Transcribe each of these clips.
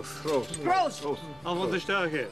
Prost. Prost. Prost Auf unsere Stärke.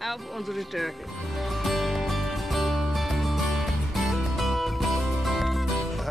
auf unsere Stärke.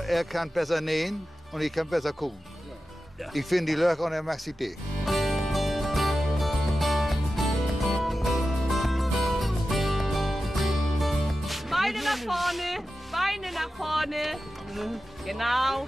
Er kann besser nähen und ich kann besser gucken. Ich finde die Löcher und er macht sie dicht. Beine nach vorne, Beine nach vorne. Genau.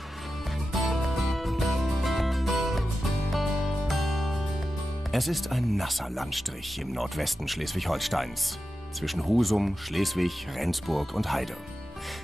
Es ist ein nasser Landstrich im Nordwesten Schleswig-Holsteins. Zwischen Husum, Schleswig, Rendsburg und Heide.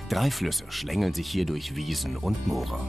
Drei Flüsse schlängeln sich hier durch Wiesen und Moore.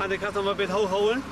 Kannst du noch mal bitte hochholen?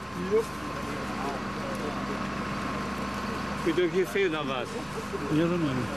Wie du, hier fehlt noch was.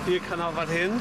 Hier kann auch was hin.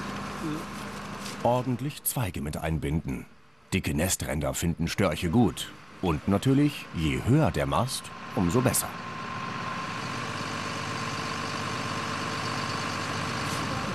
Ordentlich Zweige mit einbinden. Dicke Nestränder finden Störche gut. Und natürlich, je höher der Mast, umso besser.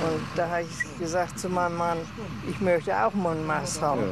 Und da habe ich gesagt zu meinem Mann, ich möchte auch mal einen Mast haben.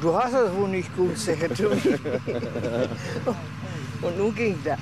Du hast es wohl nicht gut, sagte Und nun ging das.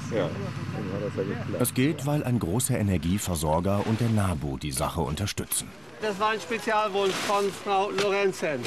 Es geht, weil ein großer Energieversorger und der NABU die Sache unterstützen. Das war ein Spezialwunsch von Frau Lorenzen.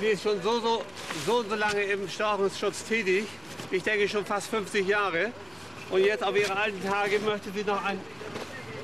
Sie ist schon so, so, so, so lange im Storchensschutz tätig. Ich denke schon fast 50 Jahre. Und jetzt auf ihre alten Tage möchte sie noch ein.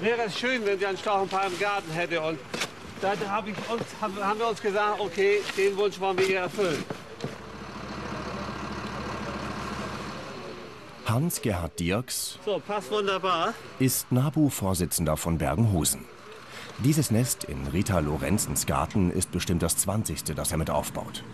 Wäre es schön, wenn sie ein Storchenpaar im Garten hätte. Und da hab uns, haben wir uns gesagt, okay, den Wunsch wollen wir ihr erfüllen. Hans-Gerhard Dirks So, ist NABU-Vorsitzender von Bergenhusen. Dieses Nest in Rita Lorenzens Garten ist bestimmt das 20. das er mit aufbaut.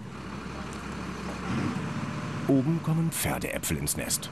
Oben kommen Pferdeäpfel ins Nest.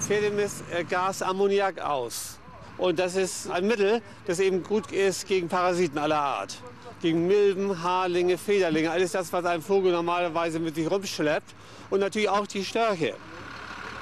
Pferdemist äh, Gas Ammoniak aus. Und das ist ein Mittel, das eben gut ist gegen Parasiten aller Art. Gegen Milben, Haarlinge, Federlinge, alles das, was ein Vogel normalerweise mit sich rumschleppt. Und natürlich auch die Störche.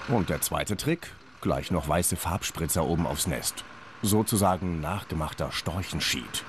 Und der zweite Trick? Gleich noch weiße Farbspritzer oben aufs Nest. Sozusagen nachgemachter Storchenschied.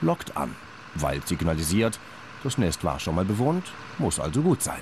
Lockt an, weil signalisiert, das Nest war schon mal bewohnt, muss also gut sein.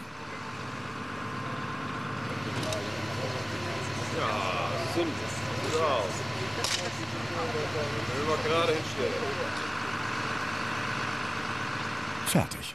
Fertig.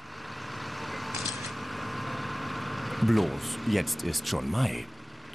Bloß, jetzt ist schon Mai.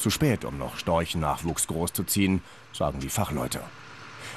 Zu spät, um noch Storchennachwuchs großzuziehen, sagen die Fachleute.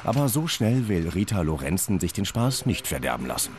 Aber so schnell will Rita Lorenzen sich den Spaß nicht verderben lassen.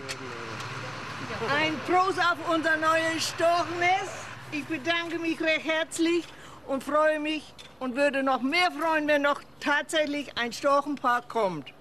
Ein Prost auf unser neues Storchnest. Ich bedanke mich recht herzlich und freue mich und würde noch mehr freuen, wenn noch tatsächlich ein Storchenpaar kommt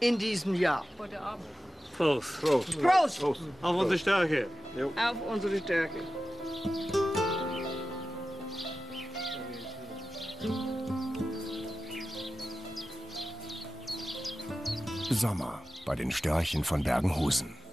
in diesem Jahr. Prost. Prost. Prost Auf unsere Stärke. Auf unsere Stärke. Sommer bei den Störchen von Bergenhusen.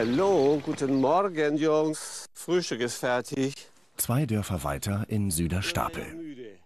Hallo, guten Morgen, Jungs. Frühstück ist fertig. Zwei Dörfer weiter in Süderstapel. Müde.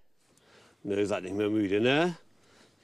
Nö, ihr seid nicht mehr müde, ne?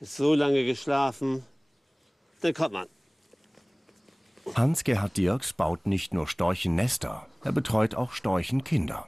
Ist so lange geschlafen. Dann kommt man. Hans-Gerhard Dirks baut nicht nur Storchennester, er betreut auch Storchenkinder.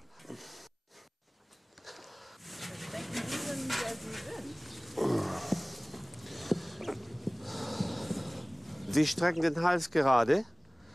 Sie strecken den Hals gerade.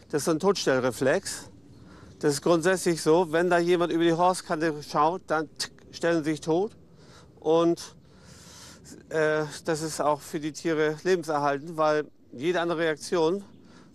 Das ist ein Totstellreflex. Das ist grundsätzlich so, wenn da jemand über die Horskante schaut, dann stellen sie sich tot. Und äh, das ist auch für die Tiere lebenserhaltend, weil jede andere Reaktion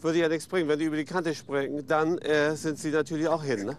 würde ja nichts bringen. Wenn die über die Kante springen, dann äh, sind sie natürlich auch hin. Ne?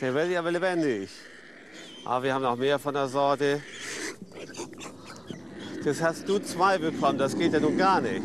Der wird ja lebendig. Aber wir haben noch mehr von der Sorte. Das hast du zwei bekommen, das geht ja nun gar nicht.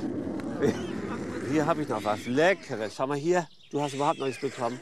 Hier habe ich noch was Leckeres. Schau mal hier, du hast überhaupt noch nichts bekommen.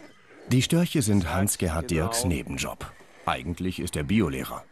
Die Störche sind Hans-Gerhard Genau. Dirks Nebenjob. Eigentlich ist er Biolehrer.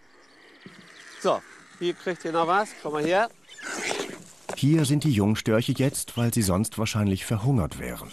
So, hier kriegt ihr noch was. Komm mal her. Hier sind die Jungstörche jetzt, weil sie sonst wahrscheinlich verhungert wären.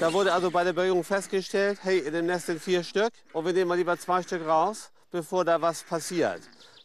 Da wurde also bei der Bergung festgestellt, hey, in dem Nest sind vier Stück und wir nehmen mal lieber zwei Stück raus, bevor da was passiert.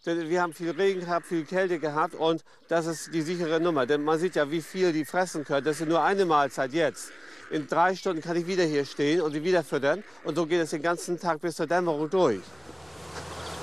Denn wir haben viel Regen gehabt, viel Kälte gehabt und das ist die sichere Nummer. Denn man sieht ja, wie viel die fressen können. Das ist nur eine Mahlzeit jetzt. In drei Stunden kann ich wieder hier stehen und sie wieder füttern und so geht es den ganzen Tag bis zur Dämmerung durch.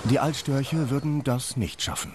Die Altstörche würden das nicht schaffen.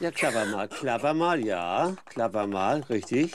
Ja, klapper mal, klapper mal, ja, klapper mal, richtig.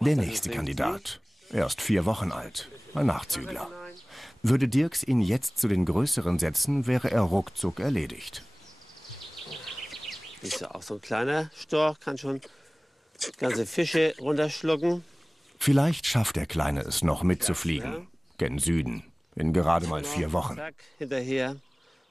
Der nächste Kandidat. Erst vier Wochen alt. Ein Nachzügler. Würde Dirks ihn jetzt zu den größeren setzen, wäre er ruckzuck erledigt. Ist ja auch so ein kleiner Storch, kann schon ganze Fische runterschlucken. Vielleicht schafft der Kleine es noch mitzufliegen. Gen Süden. In gerade mal vier Wochen. Zack, hinterher.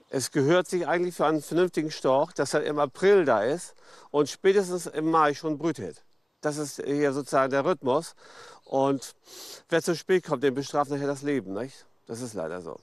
Es gehört sich eigentlich für einen vernünftigen Storch, dass er im April da ist und spätestens im Mai schon brütet. Das ist hier sozusagen der Rhythmus. Und wer zu spät kommt, den bestraft nachher das Leben. Nicht? Das ist leider so.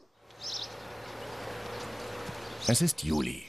Es ist Juli.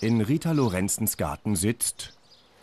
In Rita Lorenzens Garten sitzt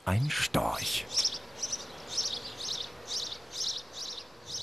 ein Storch.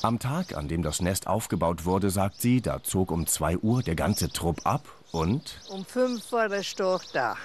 Am Tag, an dem das Nest aufgebaut wurde, sagt sie, da zog um 2 Uhr der ganze Trupp ab und Um fünf war der Storch da.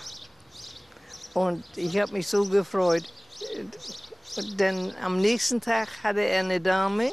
Und ich habe mich so gefreut. Denn am nächsten Tag hatte er eine Dame,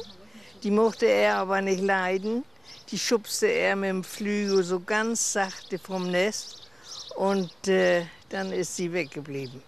die mochte er aber nicht leiden. Die schubste er mit dem Flügel so ganz sachte vom Nest und äh, dann ist sie weggeblieben.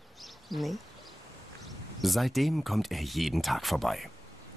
Nee. seitdem kommt er jeden Tag vorbei.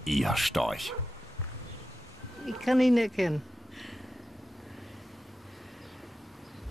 Ihr Storch. Ich kann ihn erkennen.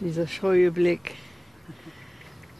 Dieser scheue Blick.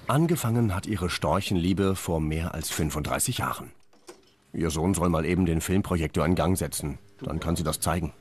Angefangen hat ihre Storchenliebe vor mehr als 35 Jahren. Ihr Sohn soll mal eben den Filmprojektor in Gang setzen. Dann kann sie das zeigen.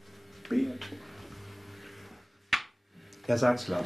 Er sagt's laut.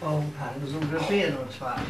Oh, haben so beschweren uns zwar.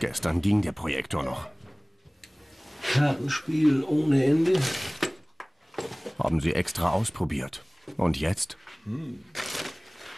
Gestern ging der Projektor noch. Kartenspiel ohne Ende. Haben sie extra ausprobiert. Und jetzt?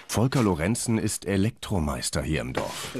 Volker Lorenzen ist Elektromeister hier im Dorf.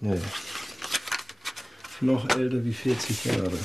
Nee. Noch älter wie 40 Jahre.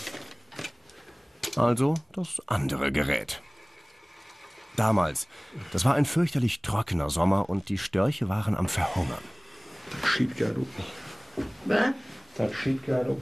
Also das andere Gerät. Damals, das war ein fürchterlich trockener Sommer und die Störche waren am Verhungern. Das schiebt gar nicht. Was? Das schiebt gar nicht.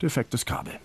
Defektes Kabel.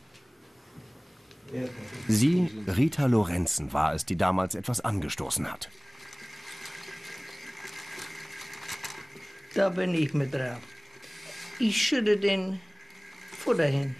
Sie, Rita Lorenzen, war es, die damals etwas angestoßen hat. Da bin ich mit drauf. Ich schütte den Futter hin.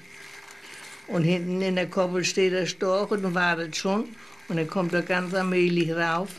Und hinten in der Koppel steht der Storch und wartet schon. Und dann kommt er ganz allmählich rauf.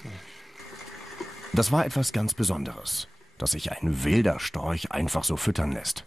Das war etwas ganz Besonderes, dass sich ein wilder Storch einfach so füttern lässt.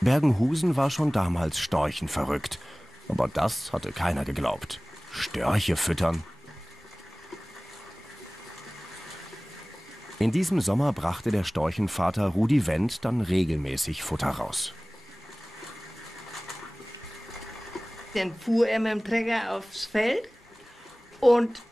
Bergenhusen war schon damals Storchen verrückt, aber das hatte keiner geglaubt. Störche füttern? In diesem Sommer brachte der Storchenvater Rudi Wendt dann regelmäßig Futter raus. Dann fuhr er mit dem Trecker aufs Feld und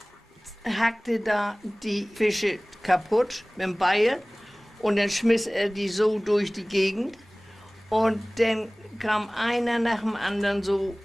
hackte da die Fische kaputt mit dem Beil. Und dann schmiss er die so durch die Gegend. Und dann kam einer nach dem anderen so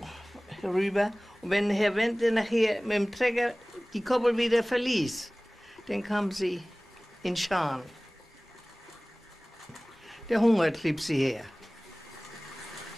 rüber. Und wenn Herr Wente nachher mit dem Trecker die Koppel wieder verließ, dann kam sie in Scharen. Der Hunger trieb sie her.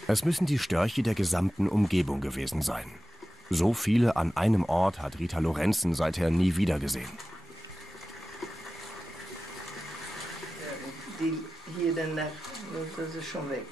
Es müssen die Störche der gesamten Umgebung gewesen sein. So viele an einem Ort hat Rita Lorenzen seither nie wieder gesehen. Die hier dann das ist schon weg.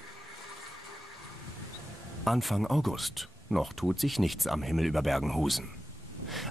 Anfang August. Noch tut sich nichts am Himmel über Bergenhusen.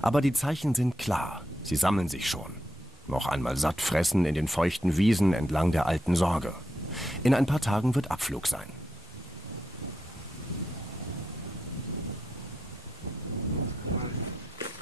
Aber die Zeichen sind klar. Sie sammeln sich schon. Noch einmal satt fressen in den feuchten Wiesen entlang der alten Sorge. In ein paar Tagen wird Abflug sein.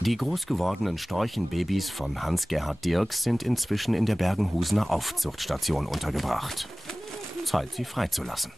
Die groß gewordenen Storchenbabys von Hans-Gerhard Dirks sind inzwischen in der Bergenhusener Aufzuchtstation untergebracht. Zeit, sie freizulassen.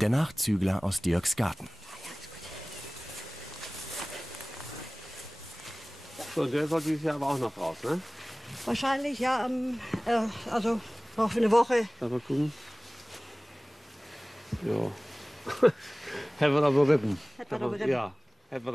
Der Nachzügler aus Dirks Garten. So, der soll dieses Jahr aber auch noch raus, ne? Wahrscheinlich ja, ähm, äh, also noch für eine Woche. Mal gucken. Ja. Hätten wir da berippen. Ja.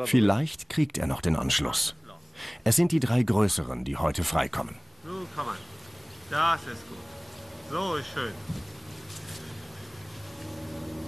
Vielleicht kriegt er noch den Anschluss. Es sind die drei größeren, die heute freikommen. So kann man. Das ist gut. So ist schön.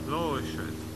So ist schön.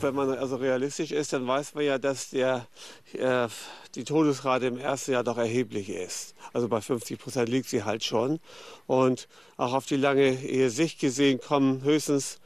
Wenn man also realistisch ist, dann weiß man ja, dass der, äh, die Todesrate im ersten Jahr doch erheblich ist. Also bei 50 Prozent liegt sie halt schon. Und auch auf die lange Ehe Sicht gesehen kommen höchstens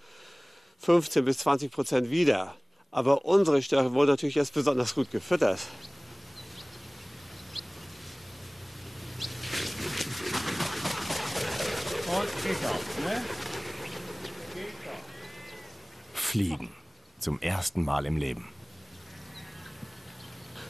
15 bis 20 Prozent wieder. Aber unsere Störche wurden natürlich jetzt besonders gut gefüttert. Fliegen. Zum ersten Mal im Leben.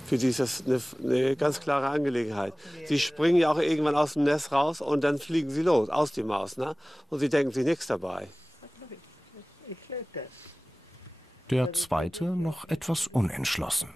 Für die ist das eine, eine ganz klare Angelegenheit. Sie springen ja auch irgendwann aus dem Nest raus und dann fliegen sie los, aus dem Maus. Ne? Und sie denken sich nichts dabei. Der zweite noch etwas unentschlossen.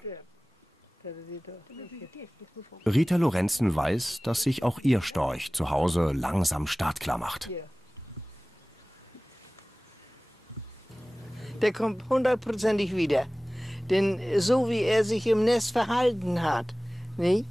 Rita Lorenzen weiß, dass sich auch ihr Storch zu Hause langsam startklar macht. Der kommt hundertprozentig wieder. Denn so wie er sich im Nest verhalten hat, nicht?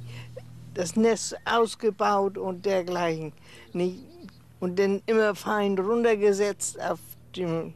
das Nest ausgebaut und dergleichen, nicht? und dann immer fein runtergesetzt auf dem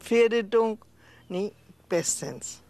Pferdedunk, nicht? bestens.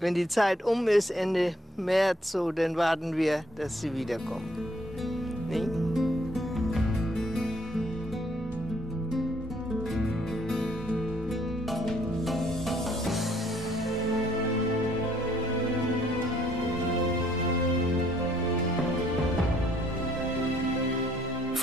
Wenn die Zeit um ist, Ende März, so, dann warten wir, dass sie wiederkommen. Nicht?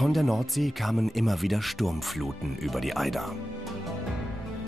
Von der Nordsee kamen immer wieder Sturmfluten über die Eider.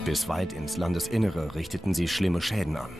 Bis weit ins Landesinnere richteten sie schlimme Schäden an.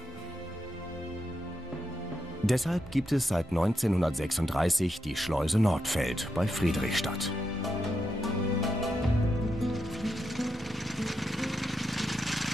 Deshalb gibt es seit 1936 die Schleuse Nordfeld bei Friedrichstadt.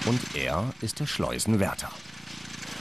Und er ist der Schleusenwärter.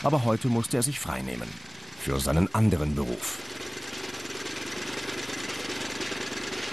Aber heute musste er sich freinehmen. Für seinen anderen Beruf.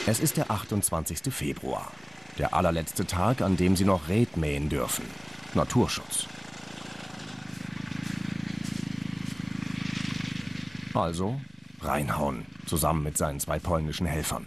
Es ist der 28. Februar. Der allerletzte Tag, an dem sie noch Red mähen dürfen. Naturschutz. Also reinhauen, zusammen mit seinen zwei polnischen Helfern.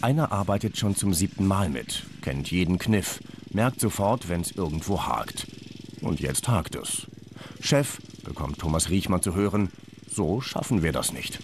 Einer arbeitet schon zum siebten Mal mit, kennt jeden Kniff, merkt sofort, wenn es irgendwo hakt. Und jetzt hakt es. Chef, bekommt Thomas Riechmann zu hören, so schaffen wir das nicht.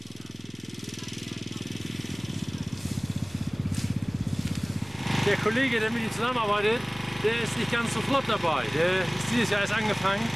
Der Kollege, der mit ihm zusammenarbeitet, der ist nicht ganz so flott dabei. Der ist dieses Jahr erst angefangen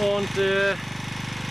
und äh,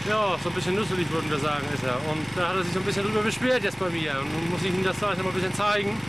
ja, so ein bisschen nusselig würden wir sagen ist er. Und da hat er sich so ein bisschen drüber beschwert jetzt bei mir. Und nun muss ich ihm das gleich mal ein bisschen zeigen,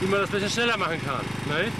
wie man das ein bisschen schneller machen kann. Ne?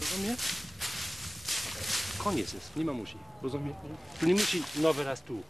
Wo są mnie? Koniec jest, nie ma musi. Mnie? Tu nie musi nowe raz tu.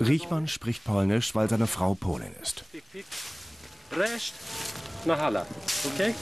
Riechmann spricht Polnisch, weil seine Frau Polin ist. Recht nach Halle. Okay?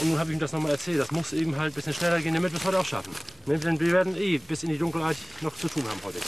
Und nun habe ich ihm das nochmal erzählt. Das muss eben halt ein bisschen schneller gehen, damit wir es heute auch schaffen. Ne? Denn wir werden eh bis in die Dunkelheit noch zu tun haben heute.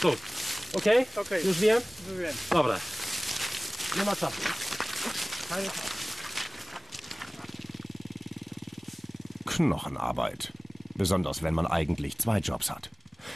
So. Okay? Okay. Już wiem? Wiem. Dobra. Nie ma czasu. Keine Knochenarbeit. Besonders wenn man eigentlich zwei Jobs hat.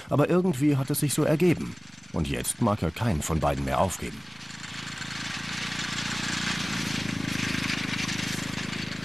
Aber irgendwie hat es sich so ergeben. Und jetzt mag er keinen von beiden mehr aufgeben.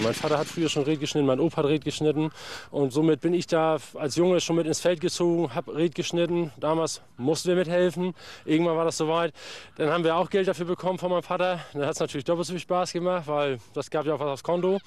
Mein Vater hat früher schon Red geschnitten, mein Opa hat Red geschnitten und somit bin ich da als Junge schon mit ins Feld gezogen, habe Red geschnitten. Damals mussten wir mithelfen. Irgendwann war das soweit. Dann haben wir auch Geld dafür bekommen von meinem Vater. Dann hat es natürlich doppelt so viel Spaß gemacht, weil das gab ja auch was aufs Konto.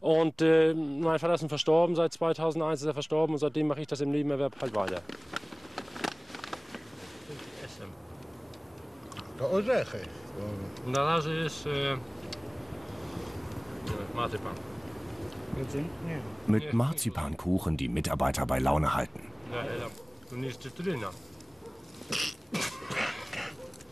Und äh, mein Vater ist nun verstorben, seit 2001 ist er verstorben und seitdem mache ich das im Nebenerwerb halt weiter. To orzechy. Na razie jest Marzypan. Nie. Mit Marzipankuchen die Mitarbeiter bei Laune halten.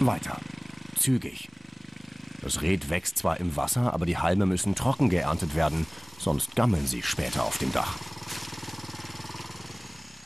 Weiter. Zügig. Das Red wächst zwar im Wasser, aber die Halme müssen trocken geerntet werden, sonst gammeln sie später auf dem Dach.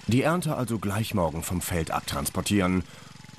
Die Ernte also gleich morgen vom Feld abtransportieren.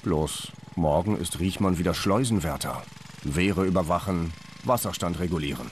Bloß morgen ist Riechmann wieder Schleusenwärter. Wehre überwachen, Wasserstand regulieren.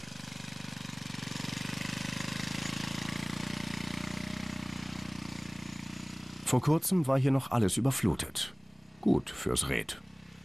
Vor kurzem war hier noch alles überflutet. Gut fürs Red.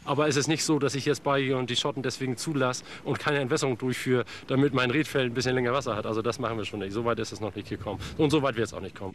Aber es ist nicht so, dass ich jetzt beigehe und die Schotten deswegen zulasse und keine Entwässerung durchführe, damit mein Redfeld ein bisschen länger Wasser hat. Also das machen wir schon nicht. So weit ist es noch nicht gekommen. Und so weit wird es auch nicht kommen.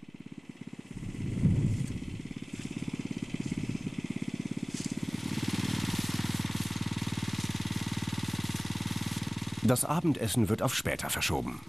Das Abendessen wird auf später verschoben.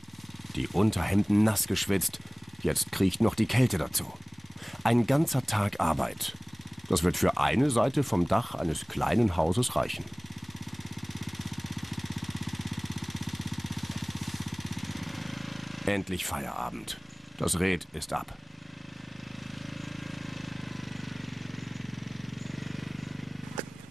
Die Unterhemden nass geschwitzt, jetzt kriecht noch die Kälte dazu. Ein ganzer Tag Arbeit. Das wird für eine Seite vom Dach eines kleinen Hauses reichen. Endlich Feierabend. Das Red ist ab.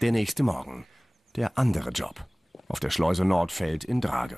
Der nächste Morgen. Der andere Job. Auf der Schleuse Nordfeld in Drage.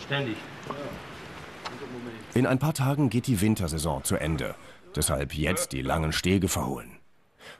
Ständig. In ein paar Tagen geht die Wintersaison zu Ende. Deshalb jetzt die langen Stege verholen.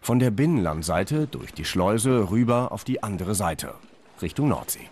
Von der Binnenlandseite durch die Schleuse rüber auf die andere Seite, Richtung Nordsee.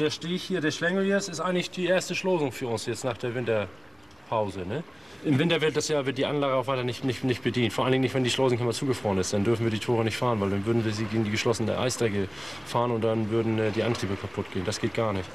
Der Steg hier, der Schlängel jetzt, ist eigentlich die erste Schlosung für uns jetzt nach der Winterpause. Ne? Im Winter wird das ja wird die Anlage auch weiter nicht, nicht, nicht bedient. Vor allen Dingen nicht, wenn die Schleusenkammer zugefroren ist. Dann dürfen wir die Tore nicht fahren, weil dann würden wir sie gegen die geschlossene Eisdecke fahren und dann würden äh, die Antriebe kaputt gehen. Das geht gar nicht.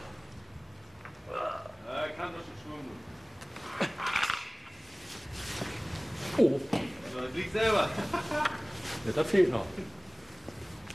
Oh. Liegt selber. ja, das fehlt noch.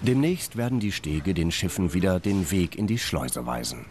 Demnächst werden die Stege den Schiffen wieder den Weg in die Schleuse weisen.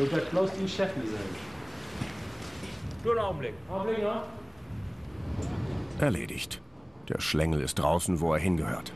Nur bleibt bloß die Chefen sein. Nur einen Augenblick. Augenblick, ja? Erledigt. Der Schlängel ist draußen, wo er hingehört.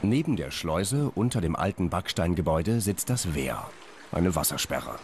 Neben der Schleuse unter dem alten Backsteingebäude sitzt das Wehr, eine Wassersperre.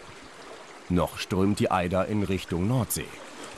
Noch strömt die Eider in Richtung Nordsee.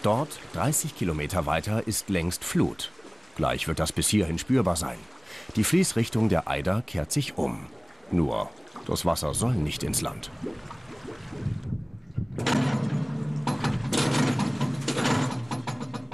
Dort, 30 Kilometer weiter, ist längst Flut. Gleich wird das bis hierhin spürbar sein. Die Fließrichtung der Eider kehrt sich um. Nur, das Wasser soll nicht ins Land.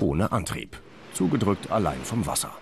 Ohne Antrieb. Zugedrückt allein vom Wasser.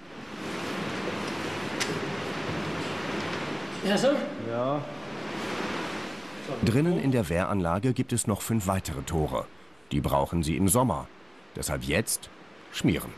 Ja, so? Ja. Drinnen in der Wehranlage gibt es noch fünf weitere Tore. Die brauchen sie im Sommer. Deshalb jetzt schmieren.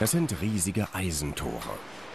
Es sind riesige Eisentore,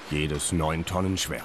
jedes neun Tonnen schwer.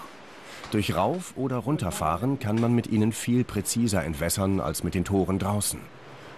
Durch Rauf- oder Runterfahren kann man mit ihnen viel präziser entwässern als mit den Toren draußen.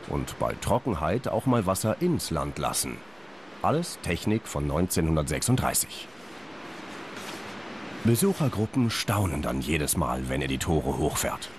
Und bei Trockenheit auch mal Wasser ins Land lassen. Alles Technik von 1936. Besuchergruppen staunen dann jedes Mal, wenn er die Tore hochfährt.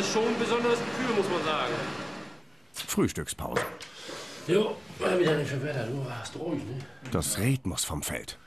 Ist schon ein besonderes Gefühl, muss man sagen. Frühstückspause. Jo, wieder nicht für Wetter, du hast ruhig, ne? Das Red muss vom Feld.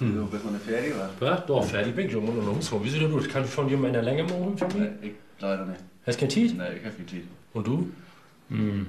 Du bist noch nicht fertig, oder? Was? Doch, fertig bin ich schon. Und los, wie sieht das aus? Kann ich schon jemand in der Länge machen für mich? Ich leider nicht. Hast du kein Tiet? Nein, ich hab kein Tiet. Und du?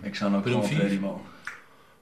Ik zou nog Bitte um gewoon vier? fertig machen.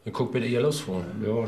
Dann guck bitte ihr los vor. Ja,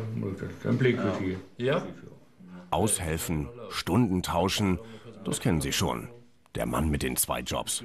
dann blick ich hier. Ja? Aushelfen, Stunden tauschen, das kennen Sie schon. Der Mann mit den zwei Jobs.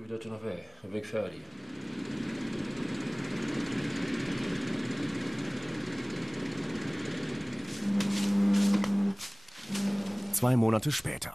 Zwei Monate später.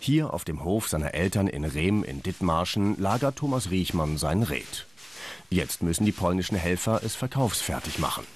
Hier auf dem Hof seiner Eltern in Rehm in Dithmarschen lagert Thomas Riechmann sein Red. Jetzt müssen die polnischen Helfer es verkaufsfertig machen.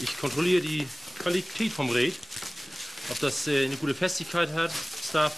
Ich kontrolliere die Qualität vom Rät, ob das äh, eine gute Festigkeit hat. Darf,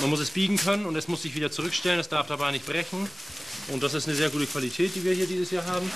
man muss es biegen können und es muss sich wieder zurückstellen, es darf dabei nicht brechen. Und das ist eine sehr gute Qualität, die wir hier dieses Jahr haben.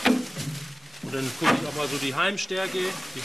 Und dann gucke ich auch mal so die Heimstärke, die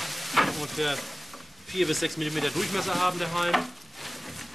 ungefähr 4 bis 6 mm Durchmesser haben der Heim.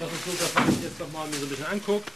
Das ist so das, was ich jetzt noch mal mir so ein bisschen angucke.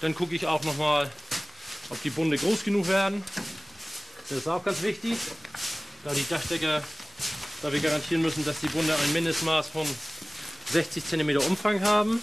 Dann gucke ich auch noch mal, ob die Bunde groß genug werden. Das ist auch ganz wichtig, da die Dachdecker da wir garantieren müssen, dass die Bunde ein Mindestmaß von 60 cm Umfang haben.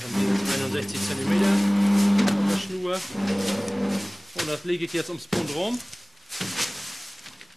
Dann wir jetzt 61 cm auf der Schnur. Und das lege ich jetzt ums Bund rum.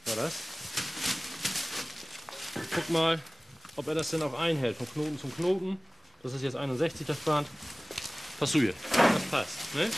War das? Guck mal, ob er das denn auch einhält, von Knoten zum Knoten. Das ist jetzt 61 das Band. Passiert. Das passt. Ne?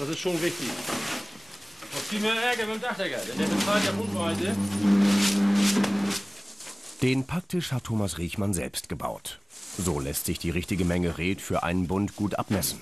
Das ist schon wichtig. Noch viel mehr Ärger dem Dachdecker, denn der bezahlt ja Mundweite. Den Packtisch hat Thomas Riechmann selbst gebaut. So lässt sich die richtige Menge Red für einen Bund gut abmessen.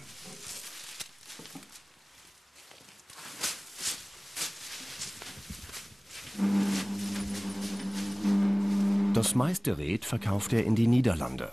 Das meiste Red verkauft er in die Niederlande.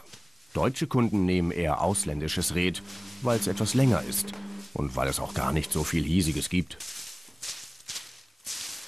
Deutsche Kunden nehmen eher ausländisches Red, weil es etwas länger ist und weil es auch gar nicht so viel Hiesiges gibt.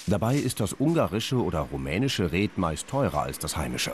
Dabei ist das ungarische oder rumänische Red meist teurer als das heimische.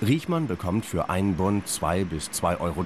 Riechmann bekommt für einen Bund 2 bis 2,30 Euro.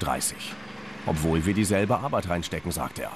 Obwohl wir dieselbe Arbeit reinstecken, sagt er.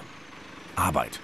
Arbeit.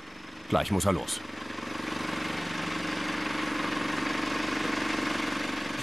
Gleich muss er los.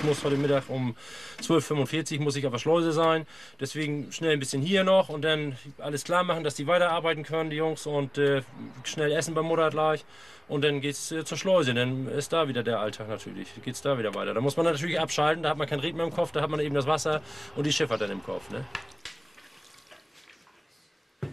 Muss heute Mittag um 12.45 Uhr muss ich auf der Schleuse sein. Deswegen schnell ein bisschen hier noch und dann alles klar machen, dass die weiterarbeiten können, die Jungs. Und äh, schnell essen beim Mutter gleich. Und dann geht's äh, zur Schleuse. Dann ist da wieder der Alltag natürlich. Geht's da wieder weiter. Da muss man natürlich abschalten. Da hat man kein Red mehr im Kopf. Da hat man eben das Wasser und die Schifffahrt dann im Kopf. Ne?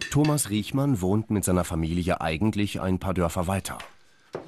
Thomas Riechmann wohnt mit seiner Familie eigentlich ein paar Dörfer weiter.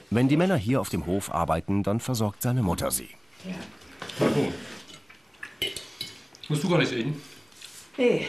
Wenn die Männer hier auf dem Hof arbeiten, dann versorgt seine Mutter sie. Marco, musst du gar nicht reden? Nee,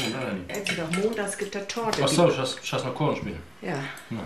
Oh nein. jetzt doch montags gibt es Torte. Ach so, ich hast noch Korn spielen. Ja. Ja.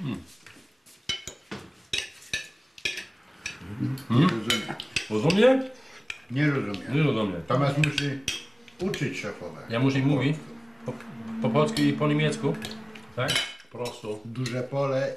Hm. Hmm? Rozumie? Nie rozumiem. Nie rozumie. Natomiast musi uczyć szefowe. Ja musi mówić po, po polsku i po niemiecku. Tak?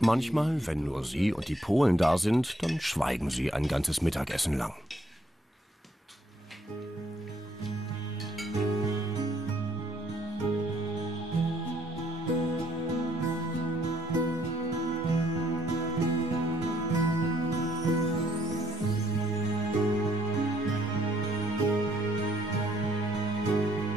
Manchmal, wenn nur sie und die Polen da sind, dann schweigen sie ein ganzes Mittagessen lang.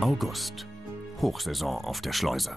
August. Hochsaison auf der Schleuse.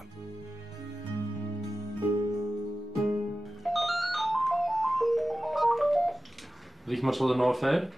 Riechmannsstraße Nordfeld.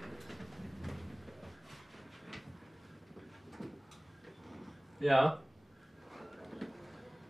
Ja.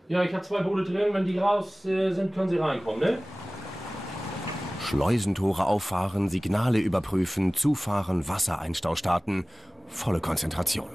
Ja, ich habe zwei Boote drin. Wenn die raus äh, sind, können sie reinkommen, ne? Schleusentore auffahren, Signale überprüfen, zufahren, Wassereinstau starten. Volle Konzentration.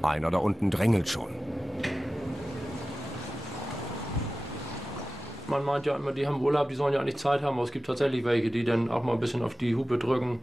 Einer da unten drängelt schon. Man meint ja immer, die haben Urlaub, die sollen ja eigentlich Zeit haben, aber es gibt tatsächlich welche, die dann auch mal ein bisschen auf die Hupe drücken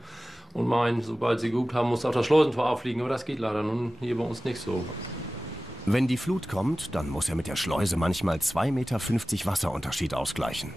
und meinen, sobald sie gehupt haben, muss auch das Schleusentor auffliegen. Aber das geht leider nun hier bei uns nicht so. Wenn die Flut kommt, dann muss er mit der Schleuse manchmal 2,50 Meter Wasserunterschied ausgleichen.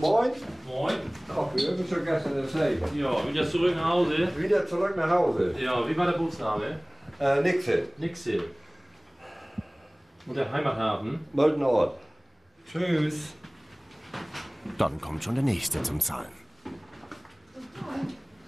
Moin. Moin. Ach, wir haben schon gestern erzählt. Ja, wieder zurück nach Hause. Wieder zurück nach Hause. Ja, wie war der Bootsname? Äh, Nixe. Nixe. Und der Heimathafen? Moldenort. Tschüss. Dann kommt schon der Nächste zum Zahlen.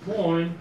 Moin.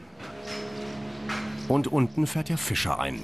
Und unten fährt der Fischer ein.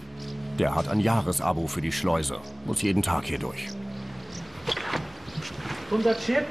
Der hat ein Jahresabo für die Schleuse, muss jeden Tag hier durch. Das Schiff?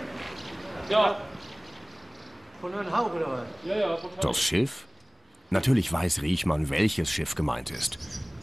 Ja. Von einem Hauch oder was? Ja, ja. Das Schiff? Natürlich weiß Riechmann, welches Schiff gemeint ist.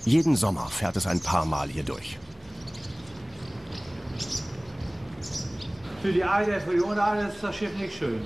Jeden Sommer fährt es ein paar Mal hier durch. Für die Eider, für die Untereider ist das Schiff nicht schön.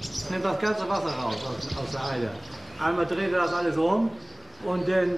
Es nimmt das ganze Wasser raus aus, aus der Eider. Einmal dreht er das alles um und dann,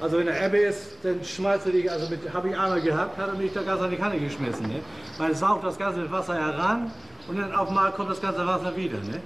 also wenn der Ebbe ist, dann schmeißt er dich, also habe ich einmal gehabt, hat er mich da ganz an die Kanne geschmissen. Ne? Weil es saugt das ganze Wasser heran und dann auf einmal kommt das ganze Wasser wieder. Ne?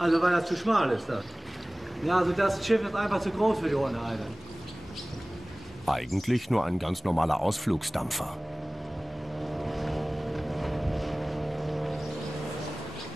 Also weil das zu schmal ist. Das. Ja, also das Schiff ist einfach zu groß für die Untereider. Eigentlich nur ein ganz normaler Ausflugsdampfer.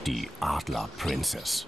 Die Adler Princess.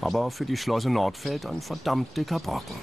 Aber für die Schleuse Nordfeld ein verdammt dicker Brocken.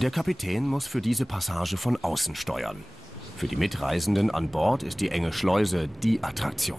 Der Kapitän muss für diese Passage von außen steuern. Für die Mitreisenden an Bord ist die enge Schleuse die Attraktion.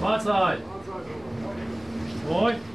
Mahlzeit. Moin.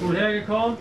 Gut hergekommen?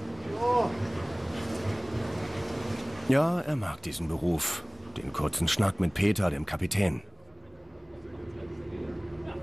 Ja, er mag diesen Beruf. Den kurzen Schnack mit Peter, dem Kapitän.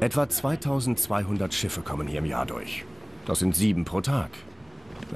Etwa 2200 Schiffe kommen hier im Jahr durch. Das sind sieben pro Tag.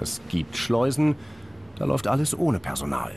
Es gibt Schleusen, da läuft alles ohne Personal.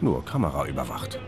Nur Kamera überwacht.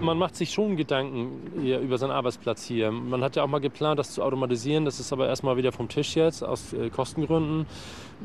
Man macht sich schon Gedanken hier über seinen Arbeitsplatz hier. Man hat ja auch mal geplant, das zu automatisieren. Das ist aber erstmal wieder vom Tisch jetzt, aus äh, Kostengründen.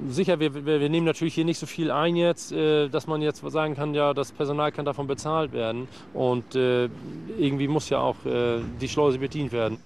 Sicher, wir, wir, wir, nehmen natürlich hier nicht so viel ein jetzt, äh, dass man jetzt sagen kann, ja, das Personal kann davon bezahlt werden. Und äh, irgendwie muss ja auch äh, die Schleuse bedient werden.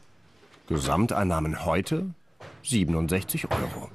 Gesamteinnahmen heute 67 Euro.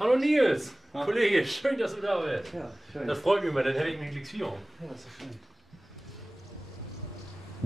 Hallo Nils, Kollege, schön, dass du da bist. Ja, schön. Das freut mich immer, dann hätte ich mich Lektion. Ja, das ist schön.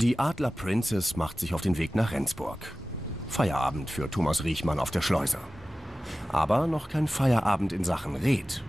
Die Adler Princess macht sich auf den Weg nach Rendsburg. Feierabend für Thomas Riechmann auf der Schleuse. Aber noch kein Feierabend in Sachen Red.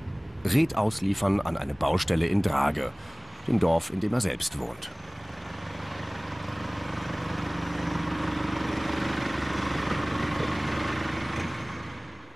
Red ausliefern an eine Baustelle in Drage, dem Dorf, in dem er selbst wohnt.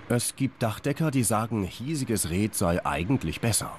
Es gibt Dachdecker, die sagen, hiesiges Red sei eigentlich besser.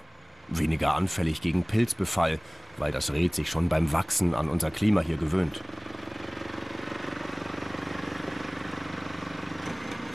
Weniger anfällig gegen Pilzbefall, weil das Red sich schon beim Wachsen an unser Klima hier gewöhnt.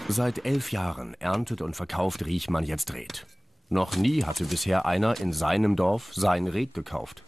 Seit elf Jahren erntet und verkauft Riechmann jetzt Red. Noch nie hatte bisher einer in seinem Dorf sein Red gekauft.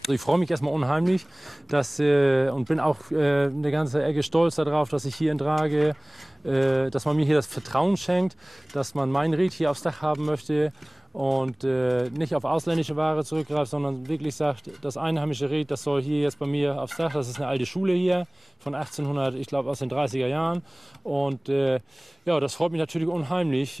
Also ich freue mich erstmal unheimlich dass, äh, und bin auch äh, eine ganze Ecke stolz darauf, dass ich hier in Drage, äh, dass man mir hier das Vertrauen schenkt, dass man mein Red hier aufs Dach haben möchte und äh, nicht auf ausländische Ware zurückgreift, sondern wirklich sagt, das einheimische Red, das soll hier jetzt bei mir aufs Dach. Das ist eine alte Schule hier von 1800, ich glaube aus den 30er Jahren. Und äh, ja, das freut mich natürlich unheimlich,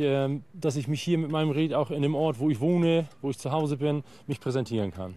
äh, dass ich mich hier mit meinem Red auch in dem Ort, wo ich wohne, wo ich zu Hause bin, mich präsentieren kann.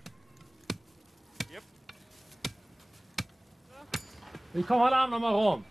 Ich komme heute Abend noch mal rum.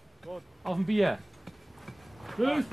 Auf ein Bier. Tschüss.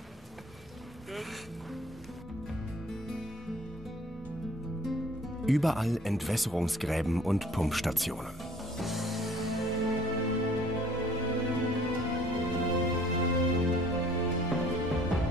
Überall Entwässerungsgräben und Pumpstationen.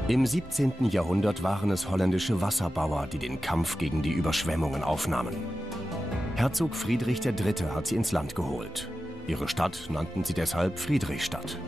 Im 17. Jahrhundert waren es holländische Wasserbauer, die den Kampf gegen die Überschwemmungen aufnahmen. Herzog Friedrich III. hat sie ins Land geholt. Ihre Stadt nannten sie deshalb Friedrichstadt.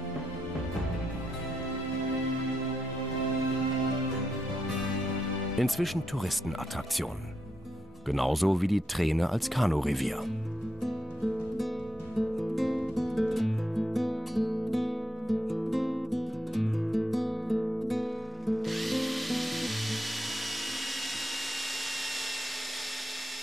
Inzwischen Touristenattraktion. Genauso wie die Träne als Kanurevier.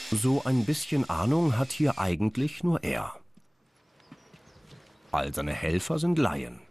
So ein bisschen Ahnung hat hier eigentlich nur er. All seine Helfer sind Laien.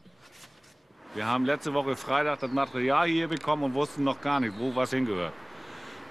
Wir haben letzte Woche Freitag das Material hier bekommen und wussten noch gar nicht, wo was hingehört.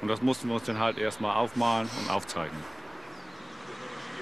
Und das mussten wir uns dann halt erstmal aufmalen und aufzeichnen.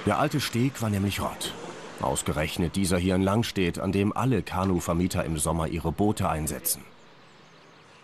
Der alte Steg war nämlich Rott. Ausgerechnet dieser hier in Langstedt, an dem alle Kanuvermieter im Sommer ihre Boote einsetzen.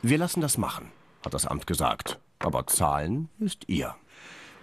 Wir lassen das machen, hat das Amt gesagt. Aber zahlen müsst ihr.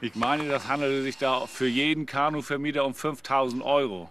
Ich meine, das handelte sich da für jeden Kanuvermieter um 5000 Euro,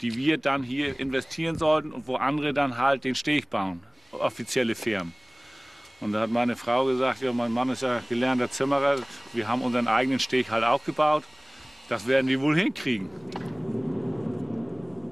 die wir dann hier investieren sollten und wo andere dann halt den Steg bauen, offizielle Firmen. Und da hat meine Frau gesagt, ja, mein Mann ist ja gelernter Zimmerer, wir haben unseren eigenen Steg halt auch gebaut. Das werden die wohl hinkriegen.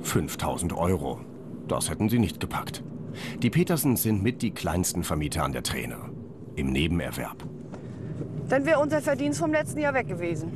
5000 Euro. Das hätten sie nicht gepackt. Die Petersens sind mit die kleinsten Vermieter an der Träne. Im Nebenerwerb. Dann wäre unser Verdienst vom letzten Jahr weg gewesen.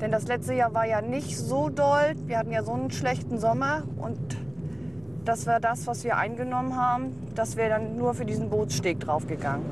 Denn das letzte Jahr war ja nicht so doll. Wir hatten ja so einen schlechten Sommer. Und das war das, was wir eingenommen haben. Das wäre dann nur für diesen Bootssteg draufgegangen.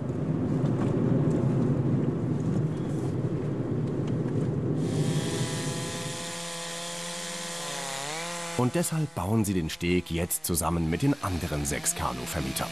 Und deshalb bauen sie den Steg jetzt zusammen mit den anderen sechs Kanuvermietern.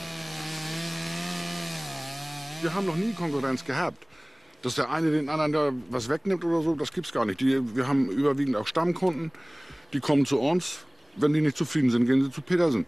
Wir haben noch nie Konkurrenz gehabt. Dass der eine den anderen da was wegnimmt oder so, das gibt's gar nicht. Die, wir haben überwiegend auch Stammkunden, die kommen zu uns. Wenn die nicht zufrieden sind, gehen sie zu Petersen.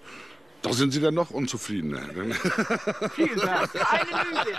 Da sind sie dann noch unzufriedener. Vielen Dank. Eine Lüge.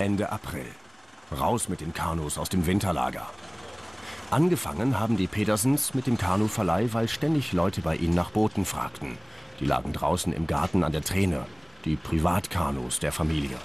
Ende April. Raus mit den Kanus aus dem Winterlager. Angefangen haben die Petersens mit dem Kanuverleih, weil ständig Leute bei ihnen nach Booten fragten. Die lagen draußen im Garten an der Träne, die Privatkanus der Familie.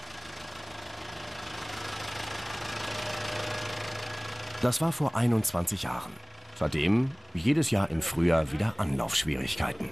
Das war vor 21 Jahren. Seitdem jedes Jahr im Frühjahr wieder Anlaufschwierigkeiten.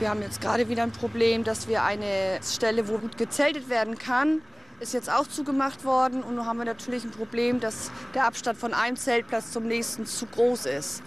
Wir haben jetzt gerade wieder ein Problem, dass wir eine Stelle, wo gut gezeltet werden kann, ist jetzt auch zugemacht worden. Und nun haben wir natürlich ein Problem, dass der Abstand von einem Zeltplatz zum nächsten zu groß ist.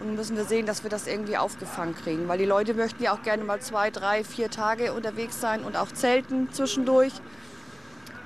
Und müssen wir sehen, dass wir das irgendwie aufgefangen kriegen. Weil die Leute möchten ja auch gerne mal zwei, drei, vier Tage unterwegs sein und auch zelten zwischendurch.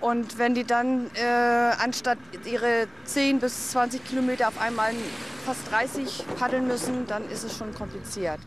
Und wenn die dann äh, anstatt ihre 10 bis 20 Kilometer auf einmal fast 30 paddeln müssen, dann ist es schon kompliziert.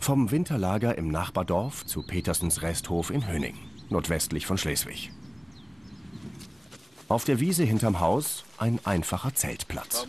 Vom Winterlager im Nachbardorf zu Petersens Resthof in Höning, nordwestlich von Schleswig. Auf der Wiese hinterm Haus ein einfacher Zeltplatz.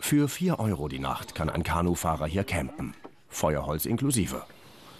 Für 4 Euro die Nacht kann ein Kanufahrer hier campen. Feuerholz inklusive.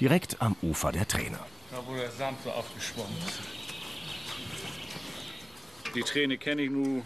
Direkt am Ufer der Träne. Da wo der Sand so aufgeschwommen ist. Die Träne kenne ich nun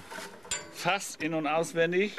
fast in- und auswendig.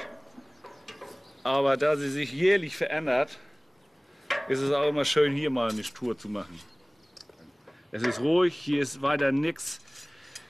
Aber da sie sich jährlich verändert, ist es auch immer schön, hier mal eine Tour zu machen. Es ist ruhig, hier ist weiter nichts.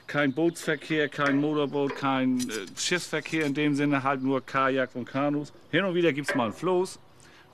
Kein Bootsverkehr, kein Motorboot, kein äh, Schiffsverkehr in dem Sinne, halt nur Kajak und Kanus. Hin und wieder gibt es mal ein Floß,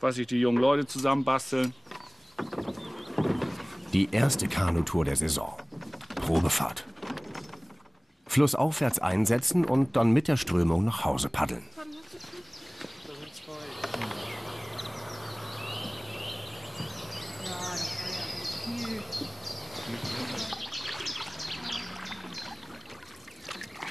was sich die jungen Leute zusammenbasteln. Die erste Kanutour der Saison. Probefahrt. Flussaufwärts einsetzen und dann mit der Strömung nach Hause paddeln.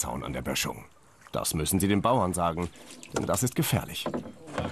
Stacheldrahtzaun an der Böschung. Das müssen Sie den Bauern sagen, denn das ist gefährlich. Noch.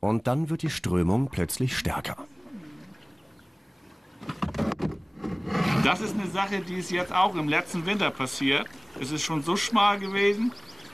Und dann wird die Strömung plötzlich stärker. Das ist eine Sache, die ist jetzt auch im letzten Winter passiert. Es ist schon so schmal gewesen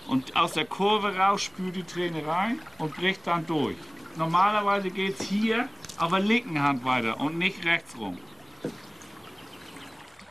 und aus der Kurve raus spült die Träne rein und bricht dann durch. Normalerweise geht es hier auf der linken Hand weiter und nicht rechts rum.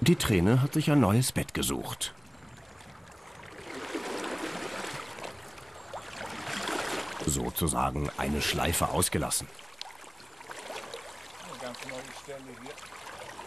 Die Träne hat sich ein neues Bett gesucht. Sozusagen eine Schleife ausgelassen.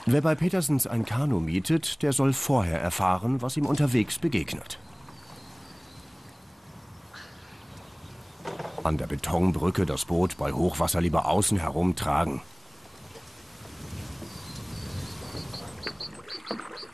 Wer bei Petersens ein Kanu mietet, der soll vorher erfahren, was ihm unterwegs begegnet. An der Betonbrücke das Boot bei Hochwasser lieber außen herumtragen.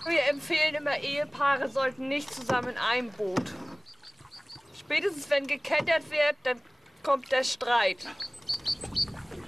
Wir empfehlen immer, Ehepaare sollten nicht zusammen in einem Boot. Spätestens wenn gekentert wird, dann kommt der Streit.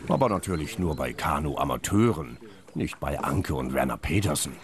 Aber natürlich nur bei Kanu-Amateuren, nicht bei Anke und Werner Petersen.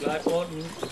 Bleib unten.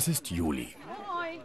Es ist Juli. Moin.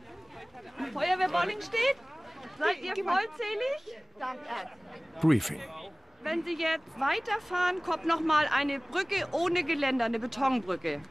Feuerwehrbolling steht? Seid ihr vollzählig? Briefing. Wenn Sie jetzt weiterfahren, kommt noch mal eine Brücke ohne Geländer, eine Betonbrücke.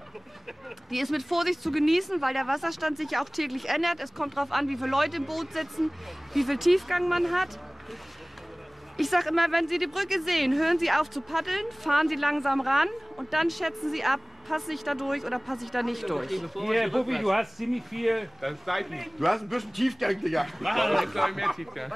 Die ist mit Vorsicht zu genießen, weil der Wasserstand sich ja auch täglich ändert. Es kommt darauf an, wie viele Leute im Boot sitzen, wie viel Tiefgang man hat. Ich sage immer, wenn Sie die Brücke sehen, hören Sie auf zu paddeln, fahren Sie langsam ran und dann schätzen Sie ab, passe ich da durch oder passe ich da nicht durch. Hier, Bubbi, du hast ziemlich viel. Das. Du hast ein bisschen Tiefgang, Tiefgang.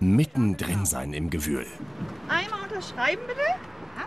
Mittendrin sein im Gewühl. Einmal unterschreiben bitte.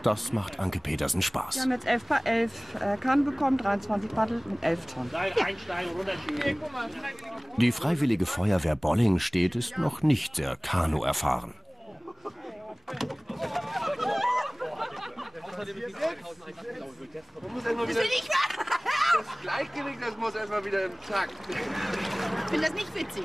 Das macht Anke Petersen Wir Spaß. haben jetzt 11, Pa- 11 äh, Kannen bekommen, 23 Paddel und 11 Tonnen. Die Freiwillige Feuerwehr Bolling steht ist noch nicht sehr Kanu erfahren. muss erstmal wieder. Das Gleichgewicht, das muss erstmal wieder im Takt. Ich finde das nicht witzig.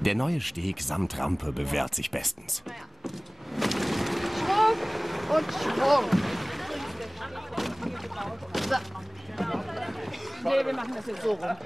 Der neue Steg samt Rampe bewährt sich bestens. Schwung und Schwung. So. Nee, wir machen das jetzt so rum.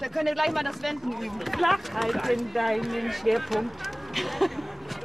Da könnt ihr gleich mal das Wenden üben. Flach halten deinen Schwerpunkt.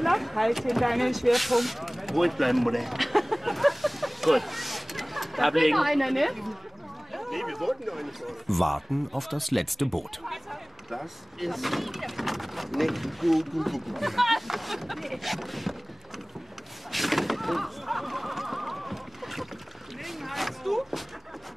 Flach halten deinen Schwerpunkt. Ruhig bleiben, Mutter. Gut. Ablegen. Einer, ne? Nee, wir sollten gar nicht. Warten auf das letzte Boot. Das ist nicht gut, gut, gut, gut.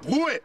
Ruhe!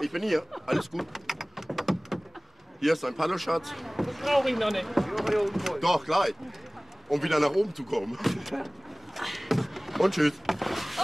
Ich bin hier. Alles gut. Hier ist dein Paddelschatz. Das brauche ich noch nicht. Doch, gleich. Um wieder nach oben zu kommen. Und tschüss.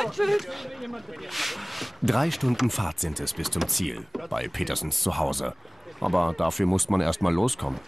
Und tschüss. Drei Stunden Fahrt sind es bis zum Ziel, bei Petersens Zuhause. Aber dafür muss man erst mal loskommen.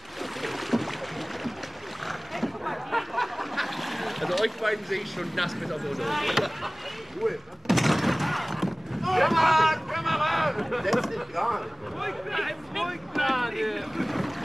Also euch beiden sehe ich schon nass bis auf Kamerad, Kamerad! Setz dich gerade. Ruhig bleiben.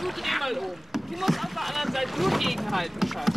Du dreh mal um. Du musst auf der anderen Seite nur gegenhalten, Schatz.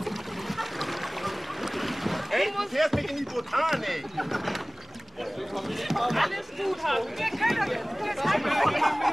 Ey, du fährst mich in die Botanik. Alles gut, Hans. Wir können doch jetzt. Wir können doch hier.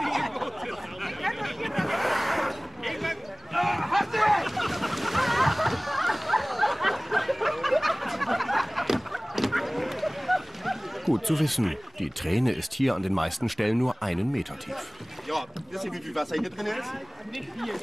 Gut zu wissen, die Träne ist hier an den meisten Stellen nur einen Meter tief. Ja, wisst ihr, wie viel Wasser hier drin ist? Nicht viel.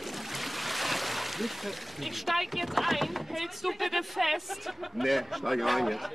Ich steig jetzt ein. Hältst du bitte fest? Nee, steige rein jetzt.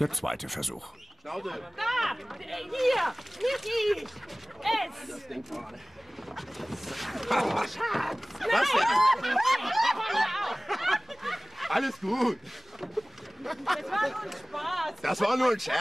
Der zweite Versuch. Schnauze. Da! Hier! Nicht ich! Es! Das Ding gerade. Oh, Schatz! Was denn? Nein! Alles gut. Das war nur ein Spaß. Das war nur ein Scherz.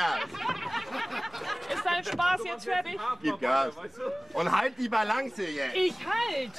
Ist dein Spaß jetzt fertig? Gib Gas. Und halt die Balance jetzt. Ich halt!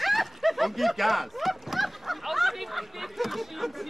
Und gib Gas.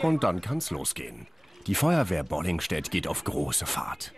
Und dann kann's losgehen. Die Feuerwehr Bollingstedt geht auf große Fahrt.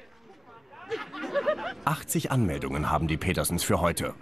80 Anmeldungen haben die Petersens für heute.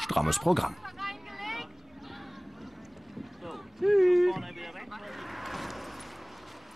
Strammes Programm.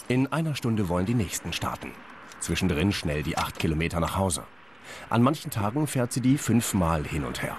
In einer Stunde wollen die nächsten starten. Zwischendrin schnell die acht Kilometer nach Hause. An manchen Tagen fährt sie die fünfmal hin und her.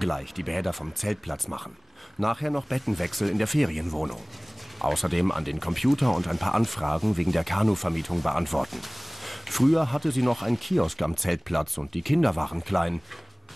Gleich die Bäder vom Zeltplatz machen. Nachher noch Bettenwechsel in der Ferienwohnung. Außerdem an den Computer und ein paar Anfragen wegen der Kanuvermietung beantworten. Früher hatte sie noch ein Kiosk am Zeltplatz und die Kinder waren klein.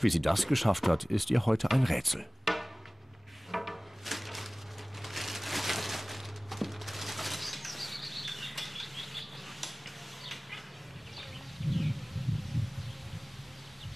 Wie sie das geschafft hat, ist ihr heute ein Rätsel.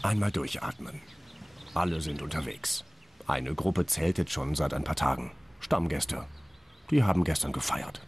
Einmal durchatmen. Alle sind unterwegs. Eine Gruppe zeltet schon seit ein paar Tagen. Stammgäste. Die haben gestern gefeiert.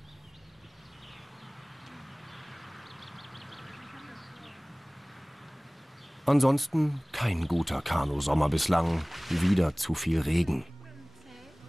Ansonsten kein guter Kanusommer bislang. Wieder zu viel Regen.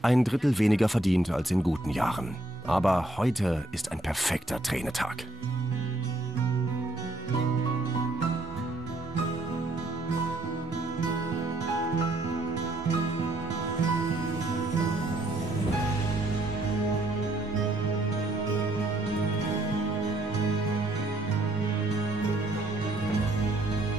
Ein Drittel weniger verdient als in guten Jahren. Aber heute ist ein perfekter Tränetag.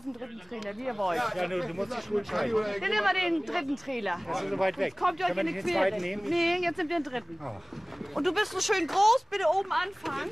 Auf dem dritten Trailer, wie ihr wollt. Ja, du, du musst die Schuhe entscheiden. Dann nehmen wir den dritten Trailer. Das ist so weit weg. Jetzt kommt ihr euch in die den Quere. Nee, jetzt nimmt ihr den dritten. Und du bist so schön groß, bitte oben anfangen.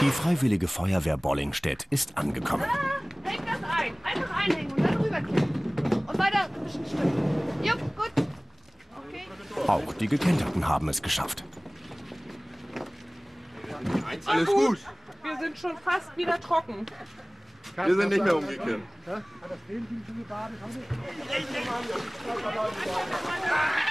Die Freiwillige Feuerwehr Bollingstedt ist angekommen. Ah, häng das ein. Einfach einhängen und dann rüberkippen. Und weiter ein bisschen Stück. Jupp, gut. Okay. Auch die Gekenterten haben es geschafft. Alles gut. Wir sind schon fast wieder trocken. Wir sind nicht mehr umgekehrt.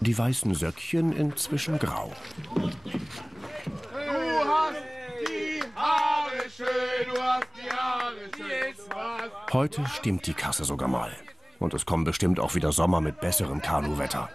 Die weißen Söckchen inzwischen grau. Du hast die Haare schön, du hast die Haare schön. Heute stimmt die Kasse sogar mal. Und es kommen bestimmt auch wieder Sommer mit besserem Kanuwetter.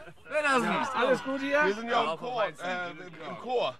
Alles gut hier? Wir sind ja im Chor. Äh, im Chor.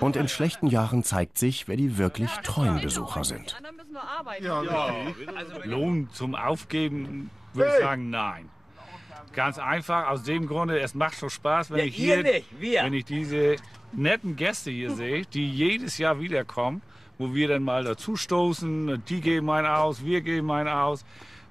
Und in schlechten Jahren zeigt sich, wer die wirklich treuen Besucher sind. Ja, also Lohn zum Aufgeben würde ich sagen, nein. Ganz einfach, aus dem Grunde, es macht schon Spaß, wenn Ja, ich hier, nicht, wir. wenn ich diese netten Gäste hier sehe, die jedes Jahr wiederkommen, wo wir dann mal dazustoßen, die geben einen aus, wir geben einen aus.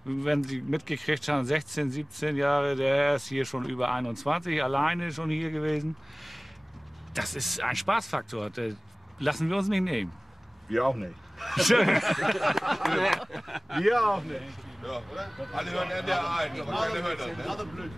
Wenn Sie mitgekriegt haben, 16, 17 Jahre, der Herr ist hier schon über 21, alleine schon hier gewesen. Das ist ein Spaßfaktor, das lassen wir uns nicht nehmen. Wir auch nicht. Schön. Wir auch nicht. Ja, oder? Alle hören NDR ein, aber keiner hört das. Ne?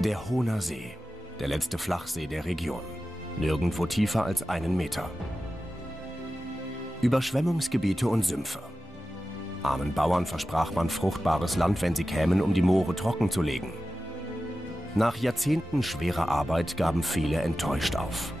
Der Hohner See, der letzte Flachsee der Region. Nirgendwo tiefer als einen Meter. Überschwemmungsgebiete und Sümpfe. Armen Bauern versprach man fruchtbares Land, wenn sie kämen, um die Moore trocken zu legen. Nach Jahrzehnten schwerer Arbeit gaben viele enttäuscht auf.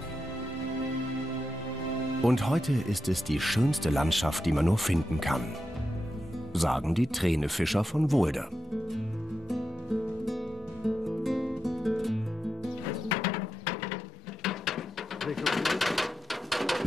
Und heute ist es die schönste Landschaft, die man nur finden kann. Sagen die Tränefischer von Wohlde.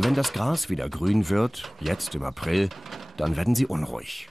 Wenn das Gras wieder grün wird, jetzt im April, dann werden sie unruhig.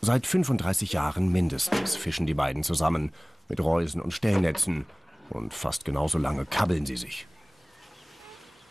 Seit 35 Jahren mindestens fischen die beiden zusammen, mit Reusen und Stellnetzen. Und fast genauso lange kabbeln sie sich.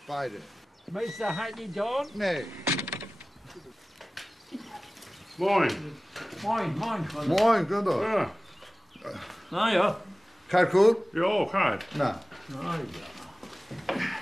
Beide. Meister Heidi Dorn? Nee. Moin. Moin, moin. Moin, Günther. Ja. Na ja. Kalkul? Ja, kalt. Na. Na Ja,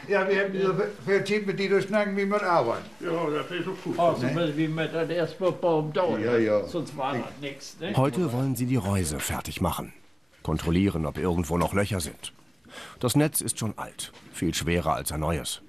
wir haben so veel met die dus snakken wie met arbeiten. ja. Ja, das ist so gut. Also müssen wir mit das erstmal Baum dauern. Ja, ja. Sonst war das nichts. Ne? Heute wollen sie die Reuse fertig machen. Kontrollieren, ob irgendwo noch Löcher sind. Das Netz ist schon alt, viel schwerer als ein neues.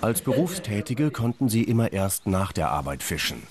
Als Berufstätige konnten sie immer erst nach der Arbeit fischen.